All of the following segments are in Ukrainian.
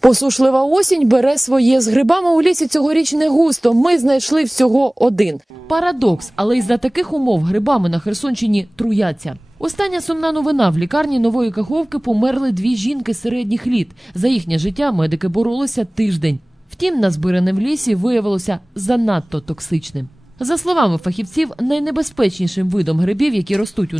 Посушлива осінь бере своє з грибами у лісі цьогоріч не густо. Ми знайшли всього один. Парадокс, але із за таких умов грибами на Херсонщині труяться. Остання сумна новина в лікарні нової каховки померли дві жінки середніх літ. За їхнє життя медики боролися тиждень. Втім, назбиране в лісі виявилося занадто токсичним. За словами фахівців, найнебезпечнішим видом грибів, які ростуть у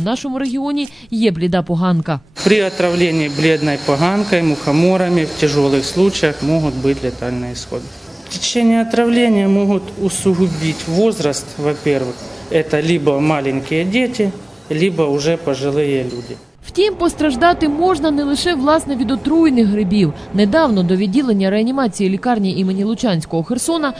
нашому регіоні, є бліда поганка. При отравлении бледной поганкой, мухоморами в тяжелых случаях могут быть летальные исходы. Течение отравления могут усугубить возраст, во-первых, это либо маленькие дети, либо уже пожилые люди. Втім, постраждати можна не лише власне від отруєних грибів. Недавно до відділення реанімації лікарні імені Лучанського Херсона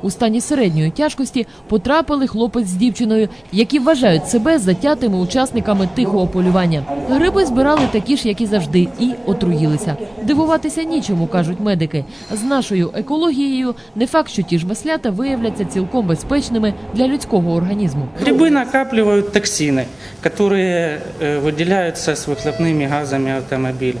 у стані середньої тяжкості потрапили хлопець з дівчиною, які вважають себе затятими учасниками тихого полювання. Гриби збирали такі ж, як і завжди, і отруїлися. Дивуватися нічому, кажуть медики. З нашою екологією не факт, що ті ж маслята виявляться цілком безпечними для людського організму. Грибы накапливают токсины, которые э, выделяются с выхлопными газами автомобиля.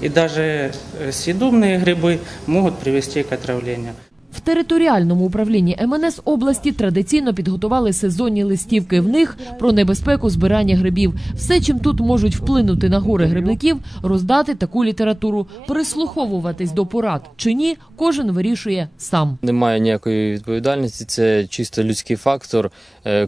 И даже э, съедобные грибы могут привести к отравлению. В територіальному управлінні МНС області традиційно підготували сезонні листівки. В них про небезпеку збирання грибів. Все, чим тут можуть вплинути на гори грибників, роздати таку літературу, прислуховуватись до порад чи ні, кожен вирішує сам. Немає ніякої відповідальності, це чисто людський фактор. Е,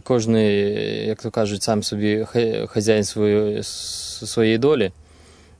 Кожний, як то кажуть, сам собі хазяїн своєї, своєї долі.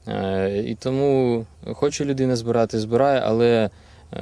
Е, І тому хоче людина збирати, збирає, але е,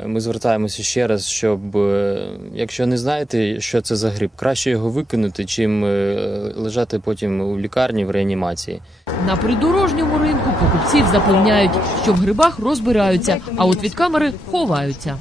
ми звертаємося ще раз, щоб е, якщо не знаєте, що це за гриб, краще його викинути, чим е, лежати потім у лікарні в реанімації. На придорожньому ринку покупців запевняють, що в грибах розбираються, а от від камери ховаються.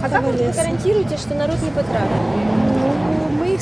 А как вот вы гарантируете, что народ не потравит?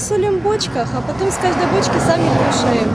Их солим в бочках, а потом с каждой бочки сами кушаем.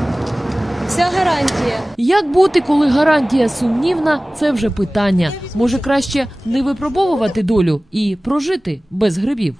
Вся гарантія. Як бути, коли гарантія сумнівна, це вже питання. Може краще не випробовувати долю і прожити без грибів.